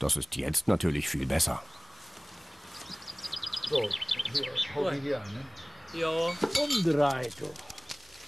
Das ist jetzt natürlich viel besser. So, hier, hau die hier an, ne? Ja. Umdreht.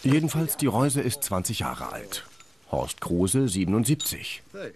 Jedenfalls die Reuse ist 20 Jahre alt. Horst Kruse 77. Nee.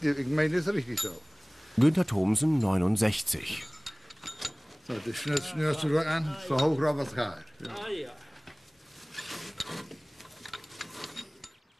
Ja, Ik meen, dat is richtig zo. Günther Thomsen 69. So, das schnürst, schnürst du an, so hoch drauf was geht. Ah ja.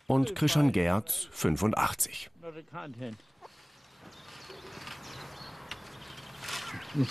Und Christian Gerz 85. Na, das kann hin. Nun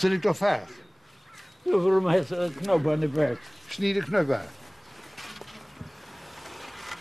Ja, warum hast du einen Knopf an den Berg? Schniede Knöpfe.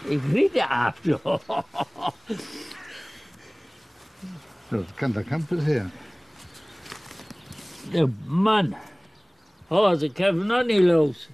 Ich rede ab, ja. So, das kann, das kann passieren. Der Mann. Oh, sie kämpfen noch nicht los.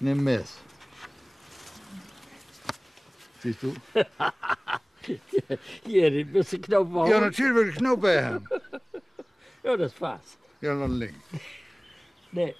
Nimm Mess. Siehst du? Hier, den du Knopf machen. Ja, natürlich will ich Knoppen haben. Ja, das war's. Ja, dann links. Nee.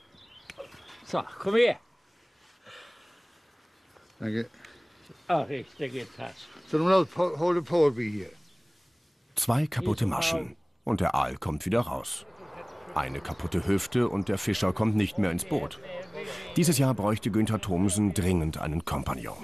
So, komm her. Danke. Ach, ich, der geht fast. So, nun hol den Polby hier. Zwei kaputte Maschen und der Aal kommt wieder raus. Eine kaputte Hüfte und der Fischer kommt nicht mehr ins Boot. Dieses Jahr bräuchte Günther Thomsen dringend einen Kompagnon.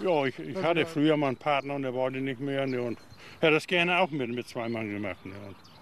Ja, ich, ich hatte früher mal einen Partner und der wollte nicht mehr. Und er hat das gerne auch mit, mit zwei Mann gemacht. Und,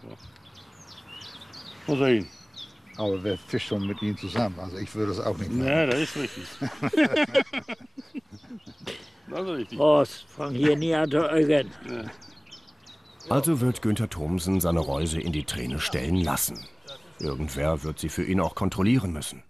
so. Muss er hin. Aber wer fischt schon mit Ihnen zusammen? Also ich würde das auch nicht machen. Ja, das ist richtig. das ist richtig. Prost, fang hier nie an zu äugern. Also wird Günther Thomsen seine Reuse in die Träne stellen lassen. Irgendwer wird sie für ihn auch kontrollieren müssen.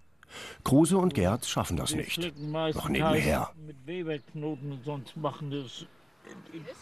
Kruse und Gerz schaffen das nicht. Noch nebenher. Mit Weberknoten und sonst machen das.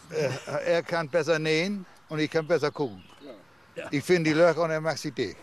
Er, er kann besser nähen und ich kann besser gucken. Ich finde die Löcher und er macht sie dicht.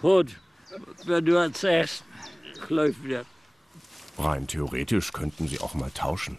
Gut, wenn du das sagst, läuft wieder. Rein theoretisch könnten sie auch mal tauschen.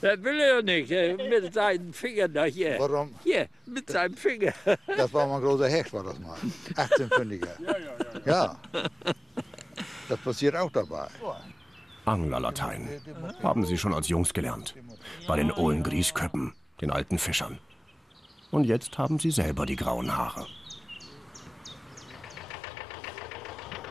Das will er nicht, mit seinen Fingern da hier. Warum? Hier, mit seinem Finger. Das war mal ein großer Hecht, war das mal. 18-Pfündiger. Ja. Das passiert auch dabei. Anglerlatein. Haben sie schon als Jungs gelernt. Bei den Ohlen Griesköppen, den alten Fischern. Und jetzt haben sie selber die grauen Haare.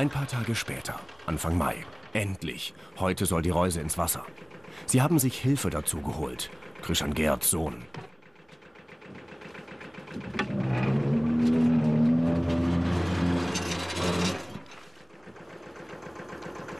Ein paar Tage später, Anfang Mai. Endlich. Heute soll die Reuse ins Wasser. Sie haben sich Hilfe dazu geholt. Christian Gerds Sohn.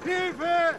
Hilfe!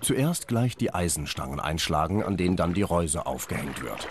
Zuerst gleich die Eisenstangen einschlagen, an denen dann die Reuse aufgehängt wird.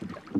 Denk aan die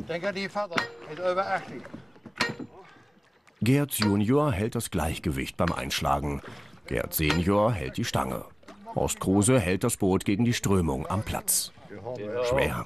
vader. Hij is over 80. Gerd Junior hält das Gleichgewicht beim Einschlagen. Gerd Senior hält die Stange. Horst Kruse hält das Boot gegen die Strömung am Platz. Schwer.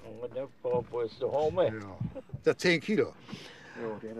Is 10 kilo.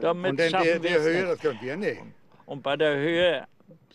Damit Und dann schaffen der, wir der es Höhe, nicht. das könnt ihr nicht. Und bei der Höhe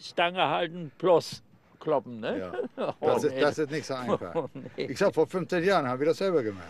Stange halten plus kloppen, ne? Das, Oh, ist, nee. das ist nicht so einfach. Oh, nee. Ich sag, vor 15 Jahren haben wir das selber gemacht.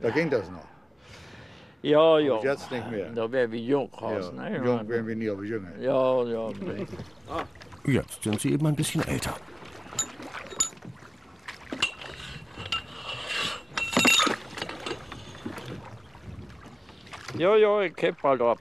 Da ging das noch. Ja, ja. Aber jetzt nicht mehr. Da wären wir jung raus, Ja, ne? jung werden wir nie, aber jünger. Ja, ja. nee. Jetzt sind sie eben ein bisschen älter. Ja, ja, ich kämpfe bald ab.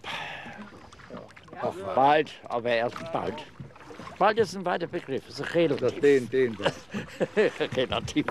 Bald, aber erst bald. Bald ist ein weiter Begriff, ist relativ. Das den, den. relativ.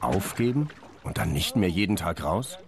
Aufgeben und dann nicht mehr jeden Tag raus?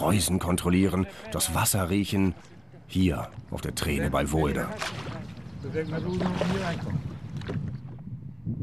Reusen kontrollieren, das Wasser riechen. Hier auf der Träne bei Wohlde.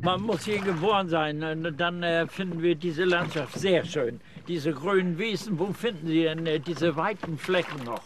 Man muss hier geboren sein, und dann äh, finden wir diese Landschaft sehr schön. Diese grünen Wiesen, wo finden Sie denn äh, diese weiten Flecken noch?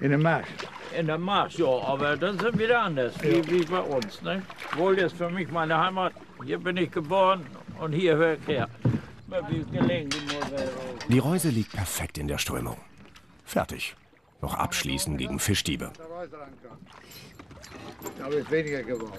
In der Marsch. In der Marsch, ja, aber das ist wieder anders, wie, wie bei uns. Ne? Wohl ist für mich meine Heimat. Hier bin ich geboren und hier höre ich her. Die Reuse liegt perfekt in der Strömung. Fertig. Noch abschließen gegen Fischdiebe. Aber ist weniger geworden.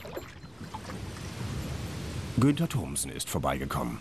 Günther Thomsen ist vorbeigekommen.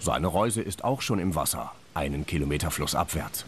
Seine Reuse ist auch schon im Wasser, einen Kilometer flussabwärts.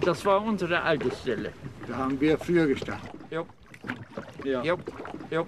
Das war unsere alte Stelle. Da haben wir früher gestanden. Ja. Ja. Ja. ja.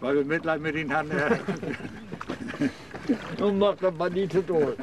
Weil wir Mitleid mit ihnen hatten. Nun macht mal nicht zu tun.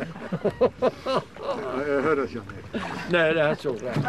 er hört das ja nicht. Nee, der hat so recht.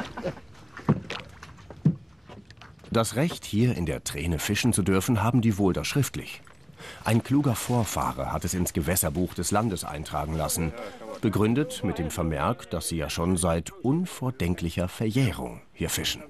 Das Recht, hier in der Träne fischen zu dürfen, haben die Wolder schriftlich. Ein kluger Vorfahre hat es ins Gewässerbuch des Landes eintragen lassen, begründet mit dem Vermerk, dass sie ja schon seit unvordenklicher Verjährung hier fischen.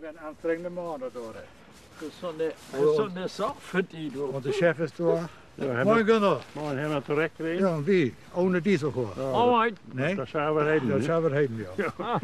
är sån där sak för dig då. Und der Chef ist da. Ja, Moin Gunnar. Moin, Herr Direktrin. Ja, wie? Ohne Diesel hoor. Moin. Nee? Dat zou we heten. Dat we heten, ja.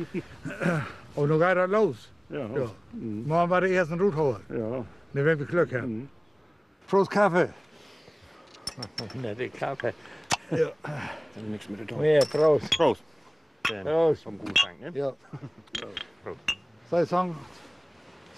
Und nun geht das los. Ja. ja. Morgen war der erste Routhoer. Ja. Dann werden wir Glück haben. Prost Kaffee. Nee, die Kaffee. Ja. Niks met de tong. Ja, proost. Proost. Proost. Vom Gutschein, ne? Ja. Saison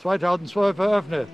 2012 eröffnet.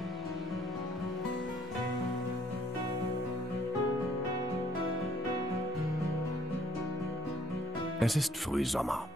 Es ist Frühsommer.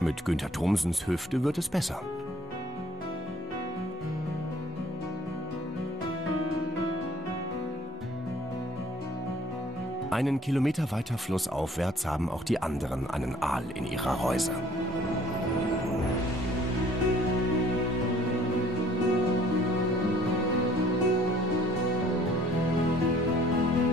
Mit Günther Thomsens Hüfte wird es besser. Einen Kilometer weiter flussaufwärts haben auch die anderen einen Aal in ihrer Reuse.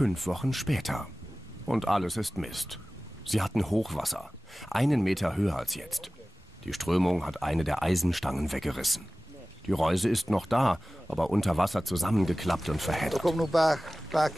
Fünf Wochen später. Und alles ist Mist. Sie hatten Hochwasser. Einen Meter höher als jetzt. Die Strömung hat eine der Eisenstangen weggerissen. Die Reuse ist noch da, aber unter Wasser zusammengeklappt und Er verheddert. komt nog een paar, paar.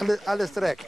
Alles, alles Dreck.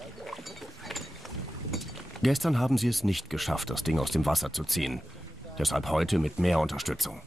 Gestern haben sie es nicht geschafft, das Ding aus dem Wasser zu ziehen. Deshalb heute mit mehr Unterstützung.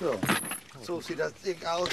So, so sieht das Ding aus.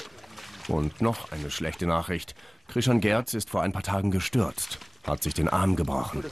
Und noch eine schlechte Nachricht. Christian Gerz ist vor ein paar Tagen gestürzt, hat sich den Arm gebrochen.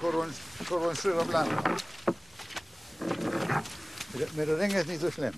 Mit, mit der Ringe ist nicht so schlimm.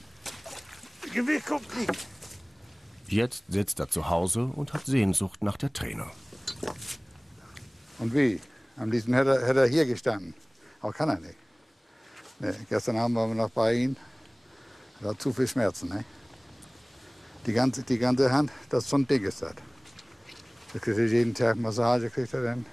Gewicht kommt nicht. Jetzt sitzt er zu Hause und hat Sehnsucht nach der Träne. Und wie? Am liebsten hätte er, hätte er hier gestanden. Aber kann er nicht. Nee, gestern Abend waren wir noch bei ihm. Er hat zu viel Schmerzen. Ne? Die, ganze, die ganze Hand, das ist so ein Ding ist das. Da kriegt er jeden Tag Massage, kriegt er dann.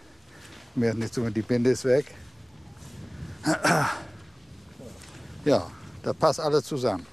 Mehr nicht so, die Binde ist weg. Ja, da passt alles zusammen.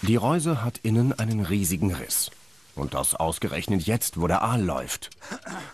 Die Reuse hat innen einen riesigen Riss. Und das ausgerechnet jetzt, wo der Aal läuft.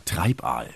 Treibaal,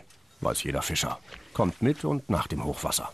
weiß jeder Fischer. Kommt mit und nach dem Hochwasser.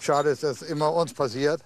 Schade ist, dass immer uns passiert.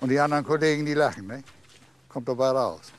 Und die anderen Kollegen, die lachen. Ne? Kommt dabei raus.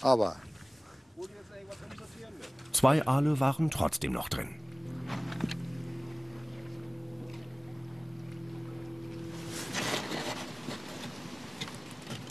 Aber Zwei Aale waren trotzdem noch drin.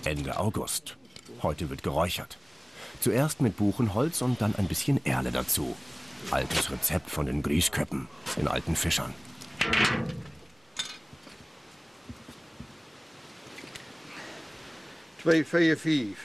Ende August. Heute wird geräuchert. Zuerst mit Buchenholz und dann ein bisschen Erle dazu. Altes Rezept von den Griesköppen, den alten Fischern. Twee, vier.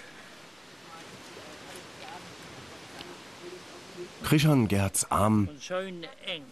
Krishan Gerds Arm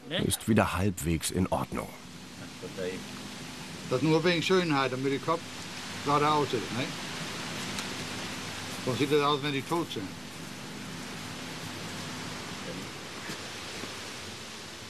ne? ist wieder halbwegs in Ordnung. Dat is nur wegen Schönheit, damit der Kopf geradeaus ist. Ne? So sieht es aus, wenn die tot sind.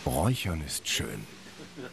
Räuchern ist schön.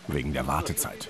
Wegen der Wartezeit.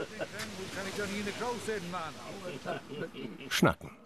Schnacken.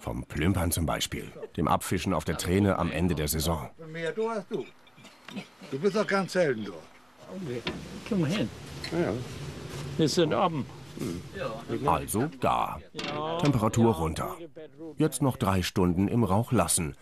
Vom Plümpern zum Beispiel. Dem Abfischen auf der Träne am Ende der Saison. Mehr du hast du. Du bist doch ganz selten da. Komm hin. Wir sind oben. Also da. Temperatur runter. Jetzt noch drei Stunden im Rauch lassen.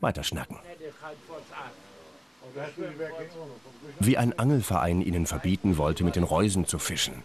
Weiter schnacken. Wie ein Angelverein ihnen verbieten wollte, mit den Reusen zu fischen.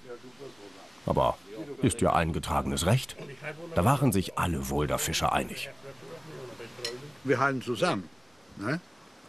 Aber ist ja eingetragenes Recht. Da waren sich alle Wolderfischer einig. Wir halten zusammen. Ne?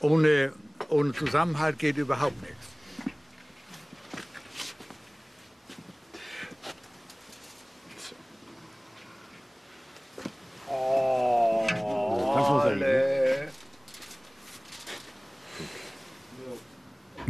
Ohne, ohne Zusammenhalt geht überhaupt nichts.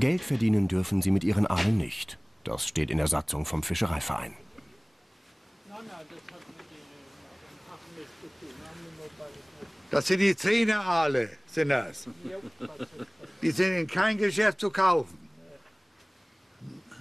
Geld verdienen dürfen sie mit ihren Aalen nicht. Das steht in der Satzung vom Fischereiverein. Das sind die Traineraale, sind das. Die sind in kein Geschäft zu kaufen.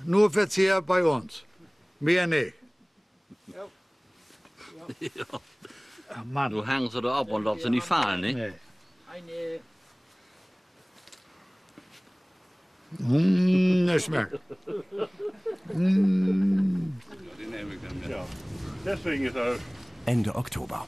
Nur Verzehr bei uns. Mehr nicht. Ja. Nu hangen ze erop omdat ze niet varen, hè? Mm, das schmeckt. Mm. Die mit. Ja. Deswegen ist er. Ende Oktober.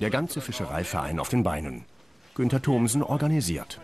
Der ganze Fischereiverein auf den Beinen. Günter Thomsen organisiert.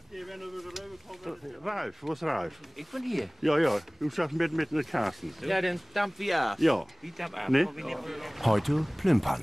Ralf, wo ist Ralf? Ich bin hier. Ja, ja, du sagst mit, mit mit Carsten. Ja, dann dampf wie ab. Ja. Wie dampf ab. Ne? Heute Plümpern.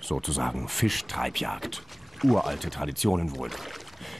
Sozusagen Fischtreibjagd. Uralte Traditionen wohl.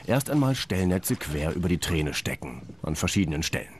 Erst einmal Stellnetze quer über die Träne stecken. An verschiedenen Stellen.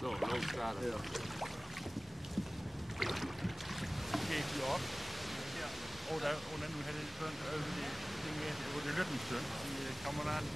So, los gerade. Ja. Geht. Oder, oder nu hätte ich könnt over die Dinge, über die Lütten stehen, die Kameraden.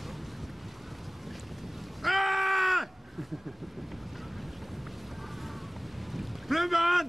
Ah! Plümbern!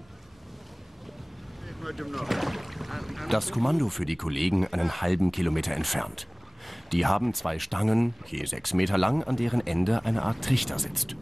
Das Kommando für die Kollegen einen halben Kilometer entfernt. Die haben zwei Stangen, je sechs Meter lang, an deren Ende eine Art Trichter sitzt.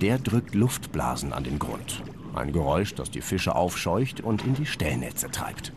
Der drückt Luftblasen an den Grund. Ein Geräusch, das die Fische aufscheucht und in die Stellnetze treibt.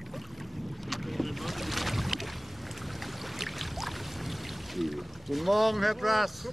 Guten Morgen, Herr Brass.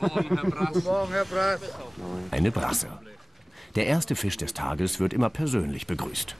Morgen, Herr Brass. Guten Morgen, Herr Brass. Eine Brasse. Der erste Fisch des Tages wird immer persönlich begrüßt.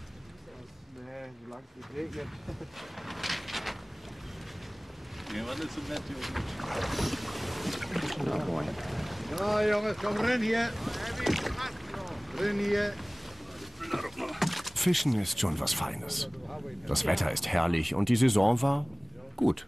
Ja, was ist so nett, Ja, Jungs, komm rein hier. Rein hier. Fischen ist schon was Feines. Das Wetter ist herrlich und die Saison war gut.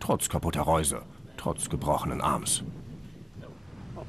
Trotz kaputter Reuse, trotz gebrochenen Arms.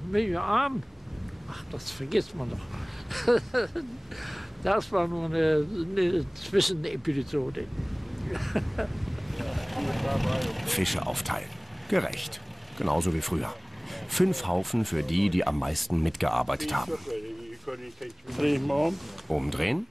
Mega arm. Ach, das vergisst man doch. Das war nur eine, eine Zwischenepisode. Fische aufteilen. Gerecht. Genauso wie früher. Fünf Haufen für die, die am meisten mitgearbeitet haben. Um. Umdrehen,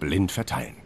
blind verteilen.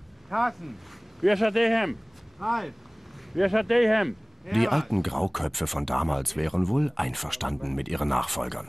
Die alten Grauköpfe von damals wären wohl einverstanden mit ihren Nachfolgern.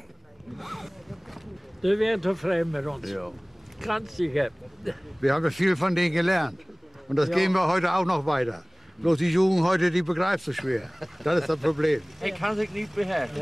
Die wären zufrieden mit uns. Ja. Ganz sicher. Wir haben viel von denen gelernt. Und das Ja. gehen wir heute auch noch weiter. Bloß die Jugend heute, die begreift so schwer. Das ist das Problem. Ich kann sich nicht beherrschen.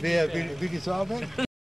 Wer, wie, wie die so arbeiten?